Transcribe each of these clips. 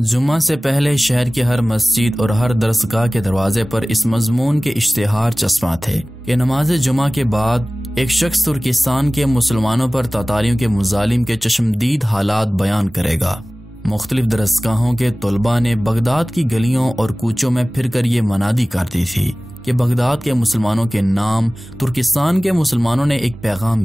जुम्मा से पहले शहर के हर मस्जिद और हर दरसगाह के दरवाजे पर इस मजमून के इश्तेहार चश्मा थे। कि नमाज़ जुमा के बाद एक शख्स तुर्किस्तान के मुसलमानों पर तातारियों के मुजालिम के चश्मदीद हालात बयान करेगा। मुख्तलिफ़ दरसगाहों के तलबा ने बगदाद की गलियों और कूचों में फिर कर ये मनादी कर दी थी कि बगदाद के मुसलमानों के नाम तुर्किस्तान के मुसलमानों ने एक पैगाम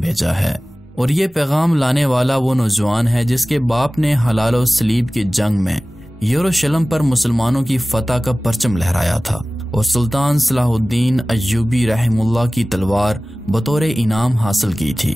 भेजा है। और ये पैगाम लाने वाला वो नौजवान है जिसके बाप ने हलाल सलीब की जंग में यरूशलेम पर मुसलमानों की फतह का परचम लहराया था और सुल्तान सलाहुद्दीन अयूबी रहमुल्ला की तलवार बतौर इनाम हासिल की थी।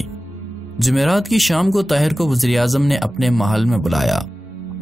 जुमेरात की शाम को ताहिर को वजी अजम ने अपने महल में बुलाया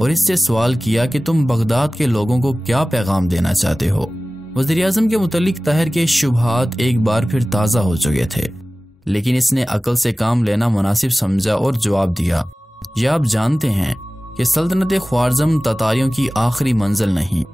और इससे सवाल किया कि तुम बगदाद के लोगों को क्या पैगाम देना चाहते हो? वजी अजम के मुतलिक ताहिर के शुभात एक बार फिर ताज़ा हो चुके थे, लेकिन इसने अकल से काम लेना मुनासिब समझा और जवाब दिया, यह आप जानते हैं कि सल्तनत ख्वारजम ततारियों की आखिरी मंजिल नहीं।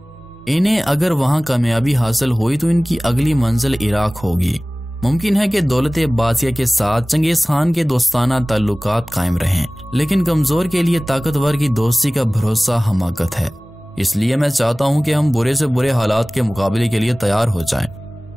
इन्हें अगर वहाँ कामयाबी हासिल हुई तो इनकी अगली मंजिल इराक होगी। मुमकिन है कि दौलत बासिया के साथ चंगेज खान के दोस्ताना ताल्लुकात कायम रहें, लेकिन कमज़ोर के लिए ताकतवर की दोस्ती का भरोसा हमाकत है। इसलिए मैं चाहता हूँ कि हम बुरे से बुरे हालात के मुकाबले के लिए तैयार हो जाएँ।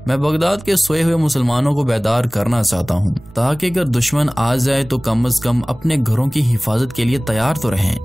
मैं बगदाद के सोए हुए मुसलमानों को बेदार करना चाहता हूँ, ताकि अगर दुश्मन आ जाए तो कम अज कम अपने घरों की हिफाजत के लिए तैयार तो रहें।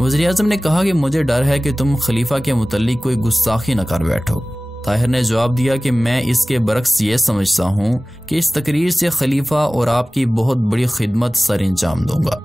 वजी अजम ने कहा कि मुझे डर है कि तुम खलीफा के मुतलिक कोई गुस्साखी न कर बैठो। ताहिर ने जवाब दिया कि मैं इसके बरक्स ये समझता हूँ कि इस तकरीर से खलीफा और आपकी बहुत बड़ी खिदमत सर अंजाम दूँगा।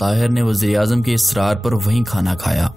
ताहिर ने वजी अजम के इसरार पर वहीं खाना खाया।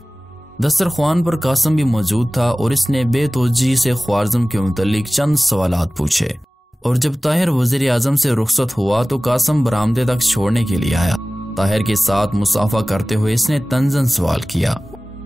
दस्तरखान पर कासम भी मौजूद था और इसने बेतोजी से ख्वारजम के मुतलिक चंद सवाल पूछे। और जब ताहिर वज़ीर अजम से रुख्सत हुआ तो कासम बरामदे तक छोड़ने के लिए आया। ताहिर के साथ मुसाफा करते हुए इसने तंजन सवाल किया,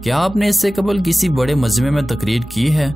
क्या आपने इससे कबल किसी बड़े मजमे में तकरीर की है?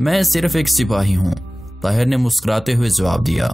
मैं सिर्फ़ एक सिपाही हूँ, ताहिर ने मुस्कुराते हुए जवाब दिया।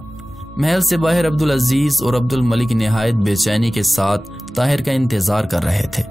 महल से बाहर अब्दुल अज़ीज़ और अब्दुल मलिक नहायत बेचैनी के साथ ताहिर का इंतज़ार कर रहे थे।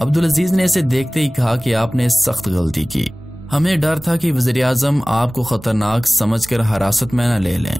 अब्दुल अज़ीज़ ने इसे देखते ही कहा कि आपने सख्त गलती की। हमें डर था कि वज़ीर आज़म आपको खतरनाक समझकर हिरासत में न ले लें।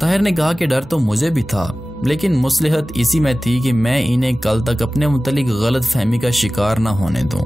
ताहिर ने कहा कि डर तो मुझे भी था लेकिन मुसलहत इसी में थी कि मैं इन्हें कल तक अपने मुतलिक गलत फहमी का शिकार न होने दूँ,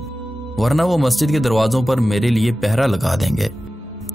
वरना वो मस्जिद के दरवाजों पर मेरे लिए पहरा लगा देंगे।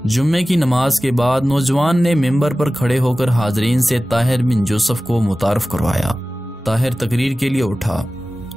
जुम्मे की नमाज़ के बाद नौजवान ने मेंबर पर खड़े होकर हाजरीन से ताहिर बिन जोसफ को मुतारफ करवाया। ताहिर तकरीर के लिए उठा।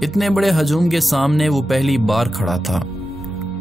इतने बड़े हजूम के सामने वो पहली बार खड़ा था।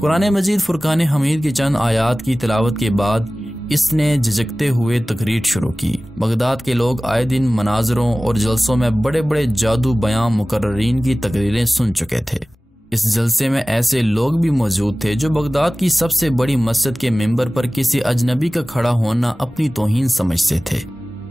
कुरान मजीद फुरकान हमीद की चंद आयात की तिलावत के बाद इसने झिझकते हुए तकरीर शुरू की। बगदाद के लोग आए दिन मनाजरों और जलसों में बड़े बड़े जादू बयां मुकर्रीन की तकरीरें सुन चुके थे। इस जलसे में ऐसे लोग भी मौजूद थे जो बगदाद की सबसे बड़ी मस्जिद के मेंबर पर किसी अजनबी का खड़ा होना अपनी तोहिन समझते थे।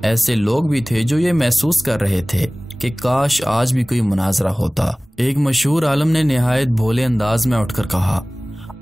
ऐसे लोग भी थे जो ये महसूस कर रहे थे कि काश आज भी कोई मुनाजरा होता। एक मशहूर आलम ने नहायत भोले अंदाज में उठकर कहा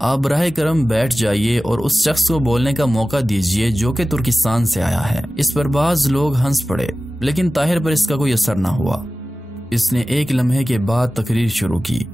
आप बरह करम बैठ जाइए और उस शख्स को बोलने का मौका दीजिए जो कि तुर्किस्तान से आया है। इस पर बाज लोग हंस पड़े, लेकिन ताहिर पर इसका कोई असर न हुआ। इसने एक लम्हे के बाद तकरीर शुरू की।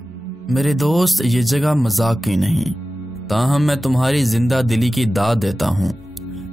मेरे दोस्त, ये जगह मज़ाक की नहीं। ताहम मैं तुम्हारी ज़िंदा दिली की दाद देता हूँ।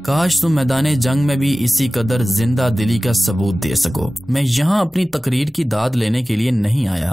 काश तुम मैदान जंग में भी इसी कदर ज़िंदा दिली का सबूत दे सको। मैं यहाँ अपनी तकरीर की दाद लेने के लिए नहीं आया।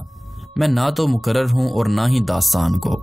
मैं ना तो मुकर हूँ और ना ही दास्तान को।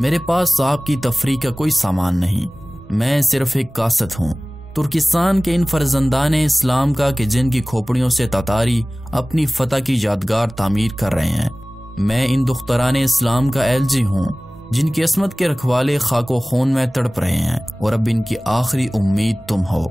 मेरे पास साहब की तफरी का कोई सामान नहीं। मैं सिर्फ़ एक कासत हूँ। तुर्किस्तान के इन फर्जंदान इस्लाम का कि जिनकी खोपड़ियों से ततारी अपनी फतह की यादगार तामीर कर रहे हैं। मैं इन दुख्तरान इस्लाम का एलजी हूँ, जिनकी असमत के रखवाले खाको खून में तड़प रहे हैं और अब इनकी आखिरी उम्मीद तुम हो।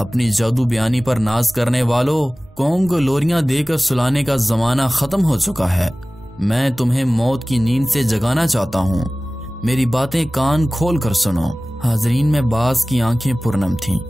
अपनी जादू बयानी पर नाज करने वालों कौम को लोरियाँ देकर सुलाने का जमाना खत्म हो चुका है। मैं तुम्हें मौत की नींद से जगाना चाहता हूँ। मेरी बातें कान खोल कर सुनो। हाजरीन में बास की आँखें पूर्णम थीं।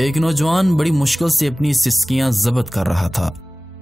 एक नौजवान बड़ी मुश्किल से अपनी सिस्कियाँ जबत कर रहा था।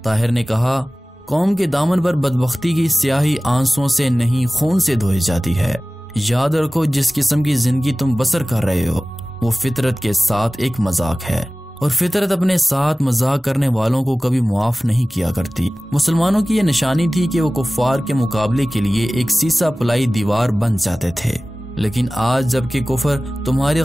ताहिर ने कहा, कौम के दामन पर बदबख्ती की स्याही आंसुओं से नहीं, खून से धोई जाती है। याद रखो, जिस किस्म की ज़िंदगी तुम बसर कर रहे हो, वो फितरत के साथ एक मज़ाक है। और फितरत अपने साथ मज़ाक करने वालों को कभी मुआफ नहीं किया करती। मुसलमानों की यह निशानी थी कि वो कुफार के मुकाबले के लिए एक सीसा पलाई दीवार बन जाते थे। लेकिन आज जबकि कुफर तुम्हारे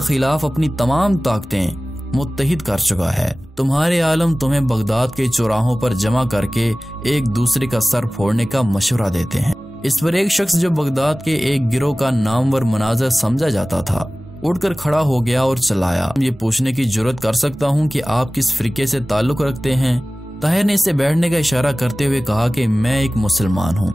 खिलाफ अपनी तमाम ताकतें मुतहिद कर चुका है, तुम्हारे आलम तुम्हें बगदाद के चौराहों पर जमा करके एक दूसरे का सर फोड़ने का मशवरा देते हैं। इस पर एक शख्स जो बगदाद के एक गिरोह का नामवर मनाजर समझा जाता था उठकर खड़ा हो गया और चलाया। ये पूछने की ज़रूरत कर सकता हूँ कि आप किस फिरके से ताल्लुक रखते हैं? ताहिर ने इसे बैठने का इशारा करते हुए कहा कि मैं एक मुसलमान हूँ।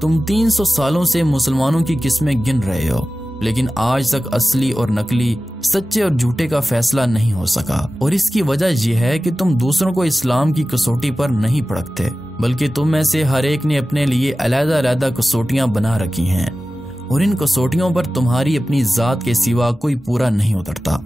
तुम 300 सालों से मुसलमानों की किस्में गिन रहे हो, लेकिन आज तक असली और नकली, सच्चे और झूठे का फैसला नहीं हो सका। और इसकी वजह यह है कि तुम दूसरों को इस्लाम की कसौटी पर नहीं पड़कते, बल्कि तुम में से हर एक ने अपने लिए अलहदा अलहदा कसौटियाँ बना रखी हैं। और इन कसौटियों पर तुम्हारी अपनी जात के सिवा कोई पूरा नहीं उतरता।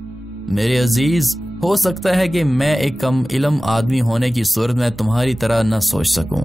मेरे अज़ीज़, हो सकता है कि मैं एक कम इलम आदमी होने की सूरत में तुम्हारी तरह न सोच सकूँ।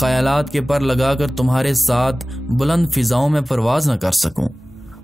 ख्यालात के पर लगाकर तुम्हारे साथ बुलंद फिजाओं में परवाज न कर सकूँ।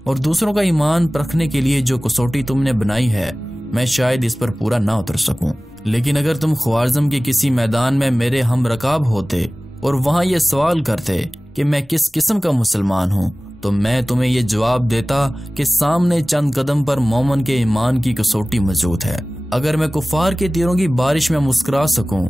और दूसरों का ईमान परखने के लिए जो कसौटी तुमने बनाई है, मैं शायद इस पर पूरा ना उतर सकूँ। लेकिन अगर तुम ख्वारजम के किसी मैदान में मेरे हम रकाब होते और वहाँ ये सवाल करते कि मैं किस किस्म का मुसलमान हूँ तो मैं तुम्हें ये जवाब देता कि सामने चंद कदम पर मोमन के ईमान की कसौटी मौजूद है। अगर मैं कुफार के तीरों की बारिश में मुस्कुरा सकूँ,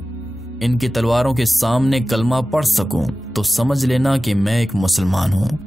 इनकी तलवारों के सामने कलमा पढ़ सकूँ तो समझ लेना कि मैं एक मुसलमान हूँ।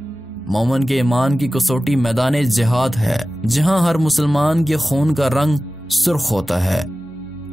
मोमन के ईमान की कसौटी मैदान जिहाद है, जहाँ हर मुसलमान के खून का रंग सुर्ख होता है।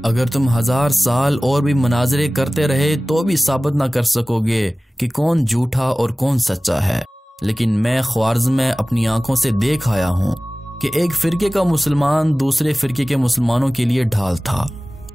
अगर तुम हज़ार साल और भी मनाजरे करते रहे तो भी साबित ना कर सकोगे कि कौन झूठा और कौन सच्चा है। लेकिन मैं ख्वार्ज में अपनी आँखों से देख आया हूँ कि एक फिरके का मुसलमान दूसरे फिरके के मुसलमानों के लिए ढाल था।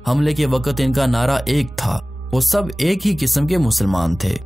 हमले के वक्त इनका नारा एक था। वो सब एक ही किस्म के मुसलमान थे।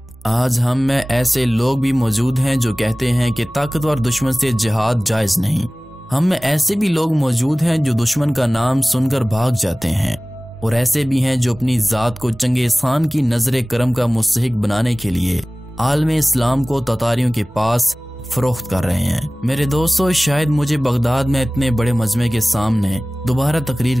आज हम में ऐसे लोग भी मौजूद हैं जो कहते हैं कि ताकतवर दुश्मन से जिहाद जायज़ नहीं। हम में ऐसे भी लोग मौजूद हैं जो दुश्मन का नाम सुनकर भाग जाते हैं और ऐसे भी हैं जो अपनी ज़ात को चंगे की नज़र करम का मुस्तक बनाने के लिए आलम इस्लाम को ततारियों के पास फरोख्त कर रहे हैं। मेरे दोस्तों, शायद मुझे बगदाद में इतने बड़े मजमे के सामने दोबारा तकरीर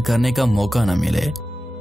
करने का मौका न मिले।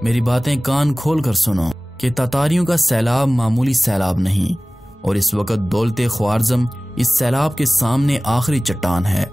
मेरी बातें कान खोल कर सुनो कि ततारियों का सैलाब मामूली सैलाब नहीं, और इस वक्त दौलते ख्वारजम इस सैलाब के सामने आखिरी चट्टान है।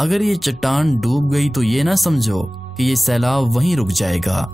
अगर ये चट्टान डूब गई तो ये ना समझो कि ये सैलाब वहीं रुक जाएगा।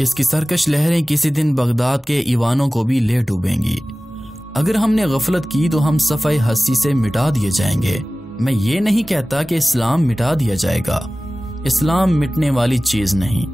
इसकी सरकश लहरें किसी दिन बगदाद के ईवानों को भी ले डूबेंगी। अगर हमने गफलत की तो हम सफ़ाई हस्ती से मिटा दिए जाएँगे। मैं ये नहीं कहता कि इस्लाम मिटा दिया जाएगा। इस्लाम मिटने वाली चीज़ नहीं।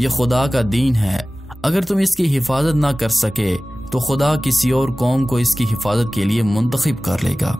ये खुदा का दीन है। अगर तुम इसकी हिफाजत ना कर सके तो खुदा किसी और कौम को इसकी हिफाजत के लिए मुंतखब कर लेगा।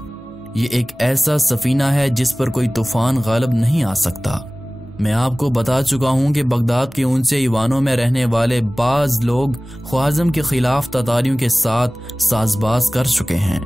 ये एक ऐसा सफीना है जिस पर कोई तूफ़ान गालब नहीं आ सकता। मैं आपको बता चुका हूँ कि बगदाद के ऊँचे ईवानों में रहने वाले बाज लोग ख्वाजम के खिलाफ ततारियों के साथ साजबाज कर चुके हैं।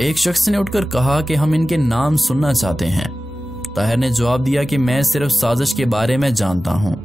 एक शख्स ने उठकर कहा कि हम इनके नाम सुनना चाहते हैं। ताहिर ने जवाब दिया कि मैं सिर्फ़ साजिश के बारे में जानता हूँ।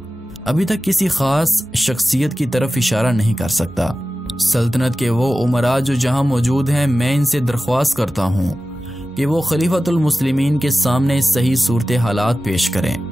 अभी तक किसी खास शख्सियत की तरफ़ इशारा नहीं कर सकता। सल्तनत के वो उमरा जो जहाँ मौजूद हैं, मैं इनसे दरख्वास्त करता हूँ कि वो खलीफतुल मुस्लिमीन के सामने सही सूरत हालात पेश करें।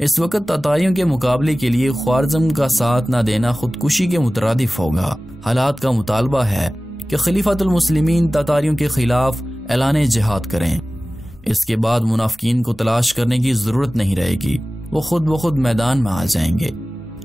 इस वक्त ततारियों के मुकाबले के लिए ख्वारजम का साथ न देना खुदकुशी के मुतरदफ होगा। हालात का मुतालबा है कि खलीफतुल मुस्लिमीन ततारियों के खिलाफ ऐलान जिहाद करें। इसके बाद मुनाफिकीन को तलाश करने की ज़रूरत नहीं रहेगी। वो खुद ब खुद मैदान में आ जाएँगे।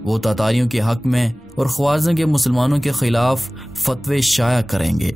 वो तातारियों के हक में और ख्वाजों के मुसलमानों के खिलाफ फतवे शाया करेंगे।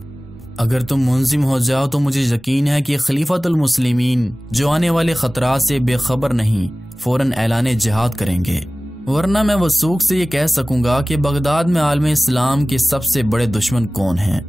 अगर तुम मुंजिम हो जाओ तो मुझे यकीन है कि खलीफतुलमसलिमीन जो आने वाले ख़तरा से बेखबर नहीं फ़ौरन ऐलान जिहाद करेंगे। वरना मैं वसूख से ये कह सकूँगा कि बगदाद में आलम इस्लाम के सबसे बड़े दुश्मन कौन हैं?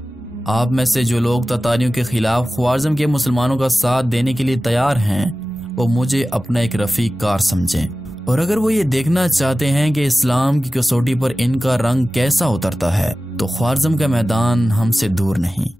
आप में से जो लोग ततारियों के खिलाफ ख्वारजम के मुसलमानों का साथ देने के लिए तैयार हैं, वो मुझे अपना एक रफीक कार समझें। और अगर वो ये देखना चाहते हैं कि इस्लाम की कसौटी पर इनका रंग कैसा उतरता है तो ख्वारजम का मैदान हमसे दूर नहीं।